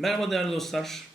Merhaba değerli dostlar.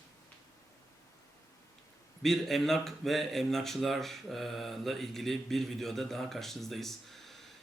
Bir emlak ve emlakçılarla ilgili bir videoda daha karşınızdayız.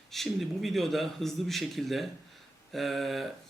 Şimdi bu videoda hızlı bir şekilde e,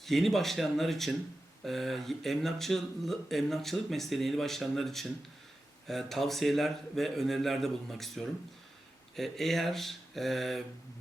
yeni başlayanlar için, e, emlakçılık, emlakçılık mesleğine yeni başlayanlar için e, tavsiyeler ve önerilerde bulunmak istiyorum. Eğer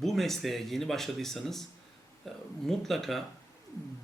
bu mesleğe yeni başladıysanız mutlaka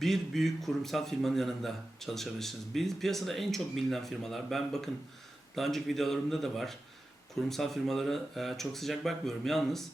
bir büyük kurumsal firmanın yanında çalışabilirsiniz. Biz piyasada en çok bilinen firmalar, ben bakın daha önceki videolarımda da var. Kurumsal firmalara e, çok sıcak bakmıyorum. Yalnız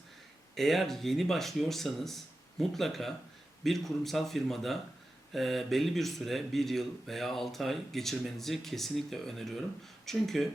eğer yeni başlıyorsanız mutlaka bir kurumsal firmada e, belli bir süre, bir yıl veya 6 ay geçirmenizi kesinlikle öneriyorum. Çünkü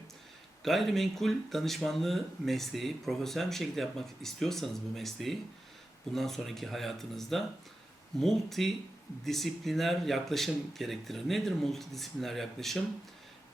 gayrimenkul danışmanlığı mesleği profesyonel bir şekilde yapmak istiyorsanız bu mesleği bundan sonraki hayatınızda multidisipliner yaklaşım gerektirir. Nedir multidisipliner yaklaşım?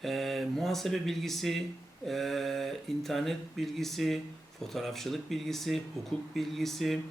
Ee, muhasebe bilgisi, e, internet bilgisi, fotoğrafçılık bilgisi, hukuk bilgisi,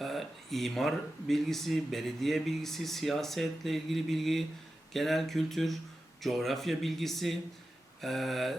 e, imar bilgisi, belediye bilgisi, siyasetle ilgili bilgi, genel kültür, coğrafya bilgisi, e,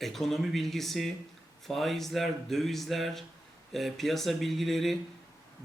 ekonomi bilgisi, faizler, dövizler, e, piyasa bilgileri,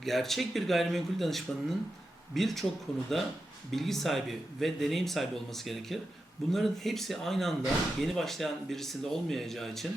gerçek bir gayrimenkul danışmanının birçok konuda bilgi sahibi ve deneyim sahibi olması gerekir. Bunların hepsi aynı anda yeni başlayan birisinde olmayacağı için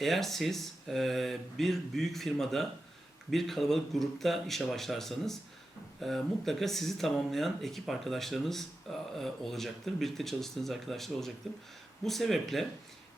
eğer siz e, bir büyük firmada bir kalabalık grupta işe başlarsanız e, mutlaka sizi tamamlayan ekip arkadaşlarınız e, e, olacaktır. Birlikte çalıştığınız arkadaşlar olacaktır. Bu sebeple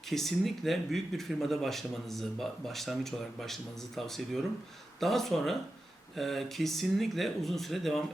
kesinlikle büyük bir firmada başlamanızı, ba- başlangıç olarak başlamanızı tavsiye ediyorum. Daha sonra e, kesinlikle uzun süre devam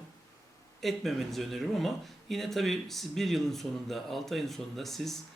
etmemenizi öneririm ama yine tabii siz bir yılın sonunda, 6 ayın sonunda siz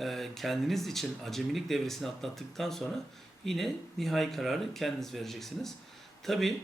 e, kendiniz için acemilik devresini atlattıktan sonra yine nihai kararı kendiniz vereceksiniz. Tabii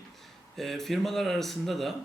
e, firmalar arasında da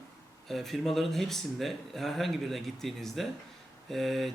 e, firmaların hepsinde herhangi birine gittiğinizde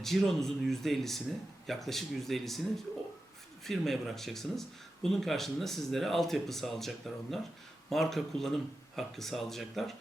cironuzun %50'sini yaklaşık %50'sini o firmaya bırakacaksınız. Bunun karşılığında sizlere altyapı sağlayacaklar onlar. Marka kullanım hakkı sağlayacaklar.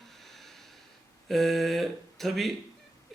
Ee, tabii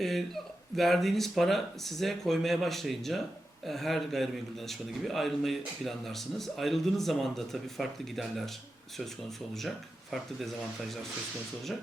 e, verdiğiniz para size koymaya başlayınca e, her gayrimenkul danışmanı gibi ayrılmayı planlarsınız. Ayrıldığınız zaman da tabii farklı giderler söz konusu olacak. Farklı dezavantajlar söz konusu olacak.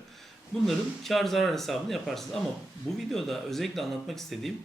Bunların kar zarar hesabını yaparsınız. Ama bu videoda özellikle anlatmak istediğim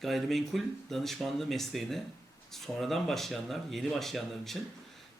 gayrimenkul danışmanlığı mesleğine sonradan başlayanlar, yeni başlayanlar için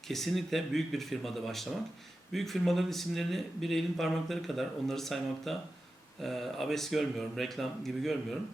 kesinlikle büyük bir firmada başlamak. Büyük firmaların isimlerini bir elin parmakları kadar onları saymakta e, abes görmüyorum, reklam gibi görmüyorum.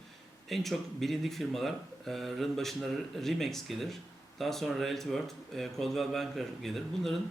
En çok bilindik firmaların başında Remax gelir. Daha sonra Realty World, e, Coldwell Banker gelir. Bunların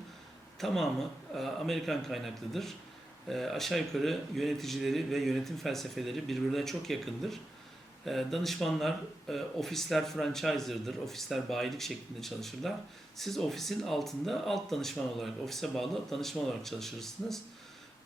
tamamı e, Amerikan kaynaklıdır. E, aşağı yukarı yöneticileri ve yönetim felsefeleri birbirine çok yakındır. E, danışmanlar, e, ofisler franchiser'dır. Ofisler bayilik şeklinde çalışırlar. Siz ofisin altında alt danışman olarak, ofise bağlı danışman olarak çalışırsınız.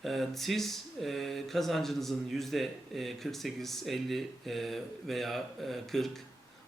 E, Siz e, kazancınızın yüzde e, 48, 50 e, veya e, 40,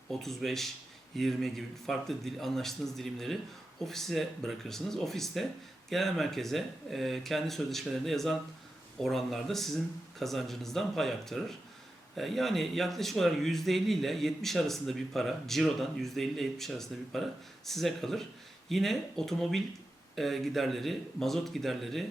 35, 20 gibi farklı dil, anlaştığınız dilimleri ofise bırakırsınız. Ofiste genel merkeze kendi sözleşmelerinde yazan oranlarda sizin kazancınızdan pay aktarır. E, Yani yaklaşık olarak %50 ile 70 arasında bir para, cirodan %50 ile 70 arasında bir para size kalır. Yine otomobil e, giderleri, mazot giderleri,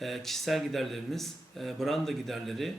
e, kişisel giderleriniz, e, branda giderleri,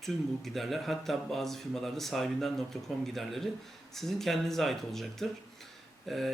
tüm bu giderler hatta bazı firmalarda sahibinden.com giderleri sizin kendinize ait olacaktır.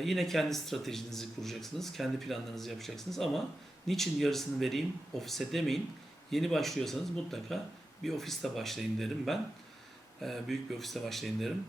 Yine kendi stratejinizi kuracaksınız, kendi planlarınızı yapacaksınız ama niçin yarısını vereyim ofise demeyin. Yeni başlıyorsanız mutlaka bir ofiste başlayın derim ben. E, Büyük bir ofiste başlayın derim.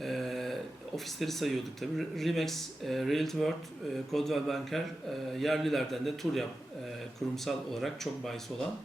E, ofisleri sayıyorduk tabii. Remax, e, Realty World, e, Coldwell Banker, e, yerlilerden de Turyap e, kurumsal olarak çok bahis olan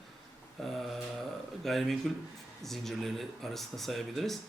e, gayrimenkul zincirleri arasında sayabiliriz.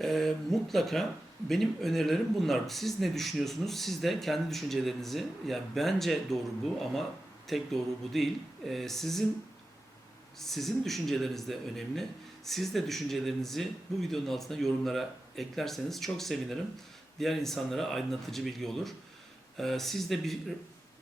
E, mutlaka benim önerilerim bunlar. Siz ne düşünüyorsunuz? Siz de kendi düşüncelerinizi, yani bence doğru bu ama tek doğru bu değil. E, sizin sizin düşünceleriniz de önemli. Siz de düşüncelerinizi bu videonun altına yorumlara eklerseniz çok sevinirim. Diğer insanlara aydınlatıcı bilgi olur. Ee, Siz de bir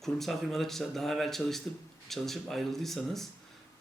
kurumsal firmada daha evvel çalıştıp çalışıp ayrıldıysanız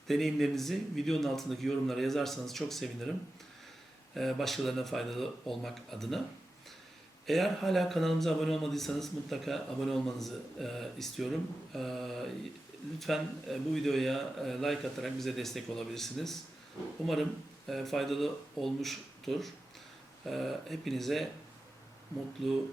deneyimlerinizi videonun altındaki yorumlara yazarsanız çok sevinirim. e, başkalarına faydalı olmak adına. Eğer hala kanalımıza abone olmadıysanız mutlaka abone olmanızı e, istiyorum. Lütfen e, bu videoya e, like atarak bize destek olabilirsiniz. Umarım e, faydalı olmuştur. Hepinize mutlu,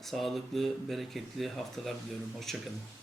sağlıklı, bereketli haftalar diliyorum. Hoşçakalın.